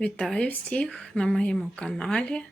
Вітаю всіх на моєму каналі.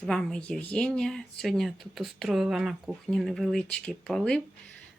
З вами Євгенія. Сьогодні я тут устроїла на кухні невеличкий полив.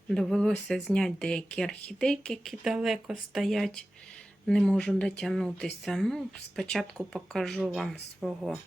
Довелося зняти деякі орхідейки, які далеко стоять. Не можу дотягнутися. Ну, спочатку покажу вам свого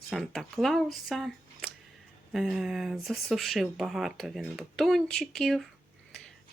Санта-Клауса. Е, засушив багато він бутончиків.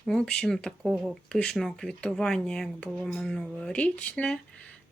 В общем, такого пишного квітування, як було минулорічне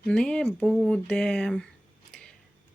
не буде.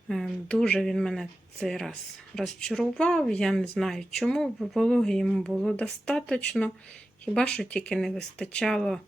Е, Дуже він мене цей раз розчарував. Я не знаю чому, вологи йому було достатньо. Хіба що тільки не вистачало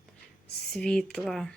світла,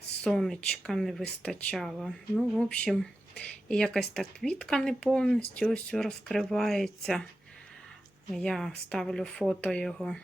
сонечка не вистачало. Ну, в общем, і якась так квітка не повністю ось розкривається. Я ставлю фото його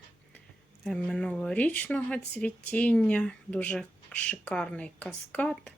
е, минулорічного цвітіння. Дуже шикарний каскад.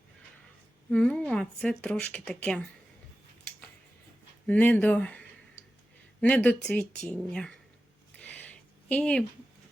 Ну, а це трошки таке недо, недоцвітіння. І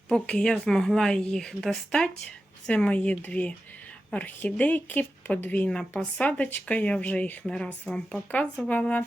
поки я змогла їх достати, це мої дві орхідейки, подвійна посадочка, я вже їх не раз вам показувала.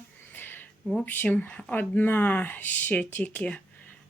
В общем, одна ще тільки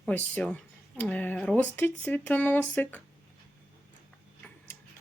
ось е, ростить цвітоносик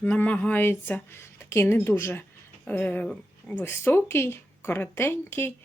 намагається такий не дуже е, високий, коротенький,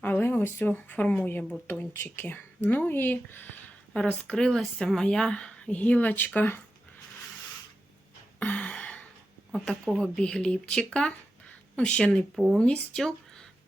але ось формує бутончики. Ну і розкрилася моя гілочка отакого бігліпчика. Ну, ще не повністю.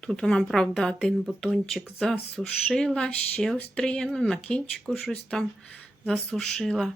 Тут вона, правда, один бутончик засушила, ще ось триєну, на кінчику щось там засушила.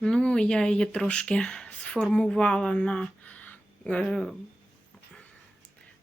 Ну, я її трошки сформувала на е,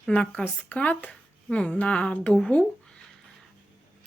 на каскад, ну, на дугу,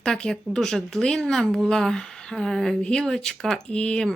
так як дуже длинна була е, гілочка, і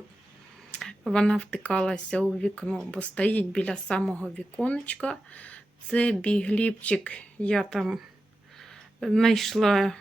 вона втикалася у вікно, бо стоїть біля самого віконечка. Це бігліпчик, я там знайшла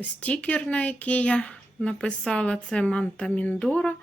стікер, на який я написала, це Манта Міндора.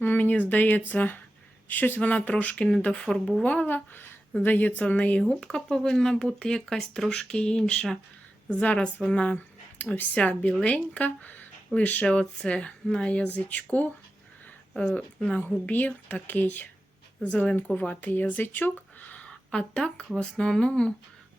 Ну, Мені здається, щось вона трошки не дофарбувала. Здається, в неї губка повинна бути якась трошки інша. Зараз вона вся біленька, лише оце на язичку, е, на губі такий зеленкуватий язичок. А так, в основному,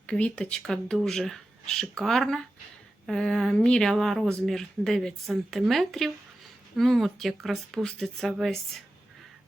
квіточка дуже шикарна. Е, Міряла розмір 9 см. Ну, от як розпуститься весь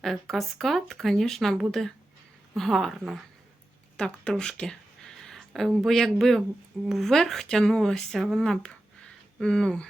е, каскад, звісно, буде гарно. Так, трошки. Е, Бо якби вверх тягнулася, вона б, ну,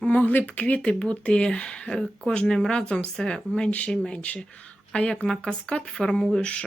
могли б квіти бути е, кожним разом все менше і менше. А як на каскад формуєш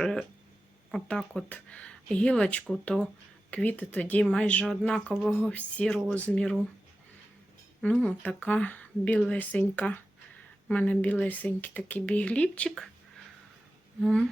отак от гілочку, то квіти тоді майже однакового всі розміру. Ну, така білесенька. У мене білесенький такий бігліпчик. Ну,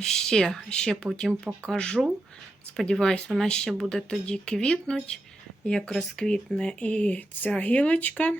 ще, ще потім покажу. Сподіваюсь, вона ще буде тоді квітнуть, як розквітне і ця гілочка.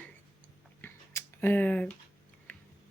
Е,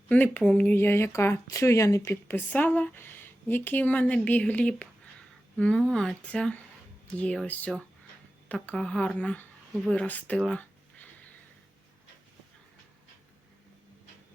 Не пам'ятаю я, яка. Цю я не підписала, який в мене бігліп. Ну, а ця є ось така гарна виростила.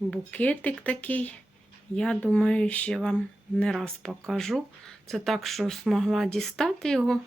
Букетик такий. Я думаю, ще вам не раз покажу. Це так, що змогла дістати його,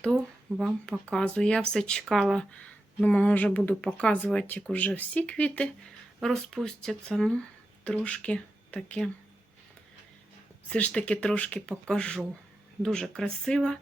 то вам показую. Я все чекала, думала, вже буду показувати, як уже всі квіти розпустяться. Ну, трошки таке, все ж таки трошки покажу. Дуже красива.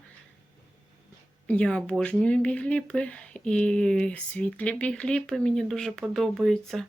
Я обожнюю бігліпи і світлі бігліпи мені дуже подобаються.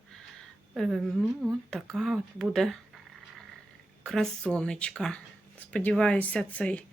Е, Ну, от така от буде красонечка. Сподіваюся, цей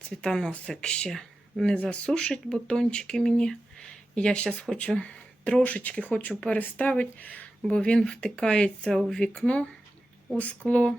цвітоносик ще не засушить бутончики мені. Я зараз хочу трошечки хочу переставити, бо він втикається у вікно у скло.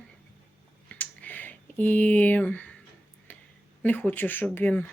І не хочу, щоб він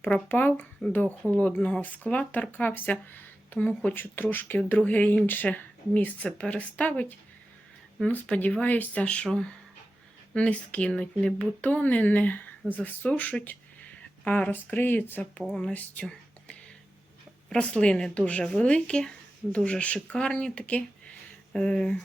пропав до холодного скла, торкався, тому хочу трошки в друге інше місце переставити. Ну, сподіваюся, що не скинуть ні бутони, не засушуть, а розкриються повністю. Рослини дуже великі, дуже шикарні такі, е,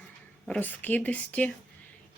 розкидисті,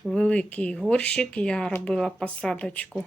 великий горщик. Я робила посадочку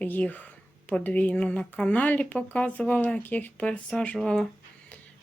їх подвійну на каналі, показувала, як я їх пересаджувала.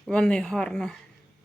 Вони гарно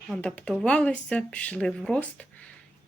адаптувалися, пішли в рост.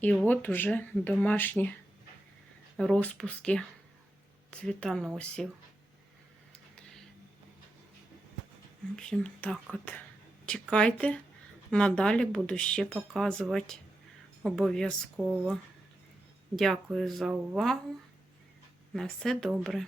І от уже домашні розпуски цвітоносів. В общем, так от. Чекайте, надалі буду ще показувати обов'язково. Дякую за увагу. На все добре.